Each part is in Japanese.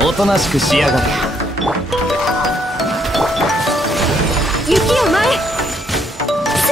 おとなしくしやがる雪を前す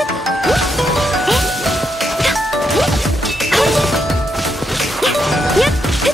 っ。えややっふっ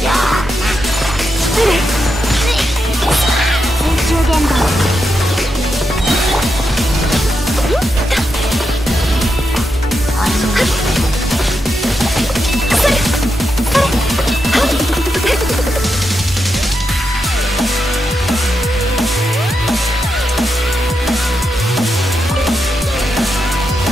えやそれ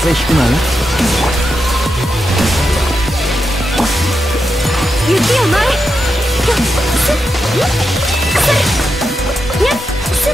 風邪ひくなよ。雪を前よっすっよっそれやっすっ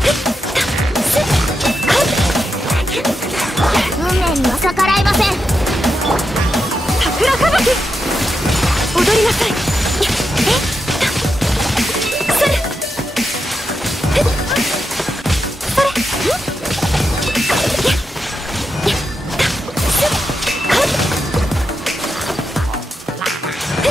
ふったすっはっ運命には逆らえません。桜吹雪。踊りなさい。え？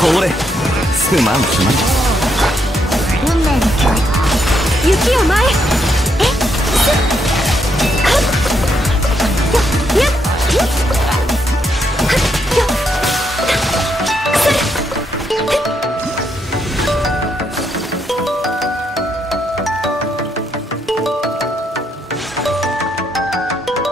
これ。すまんすまん。運命の距離。雪を前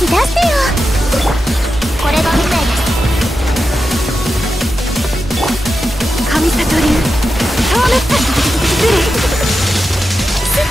気出してよこれが運命です。神里流超滅失礼すっ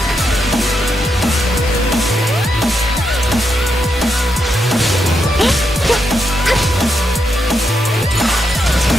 え？よ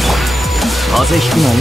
は風邪ひくなよ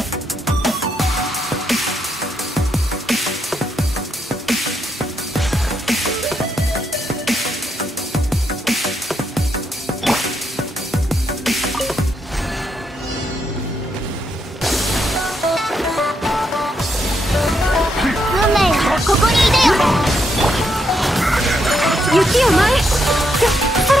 雪を前よそれ。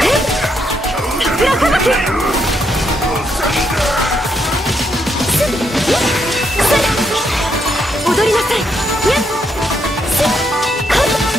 え？桜吹雪すっ踊りなさい。やっすっはっはっ。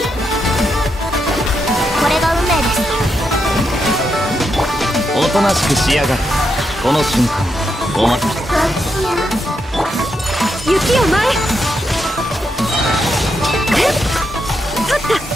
や。これが運命ですおとなしくしやがる。この瞬間お待ち雪を前立った。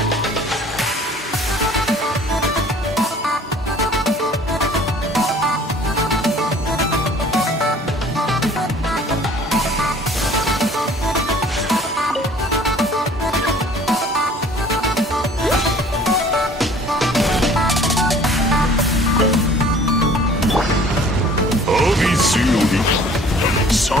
こ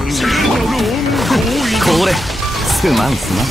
れすまんすまん。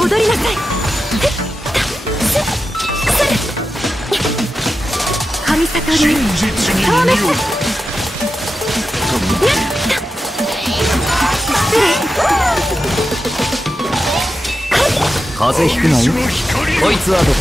踊りなさい。神里真流風邪ひくなよこいつはど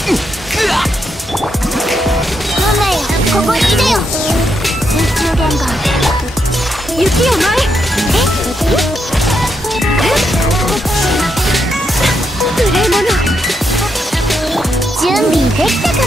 運命よここにいでよ水中言語雪を舞え？え？無礼者準備できたかな？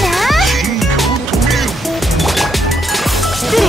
失礼。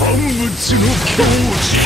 万物の教示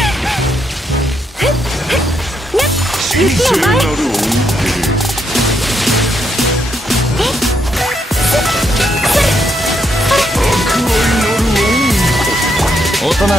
神聖な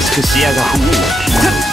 しくしやがっ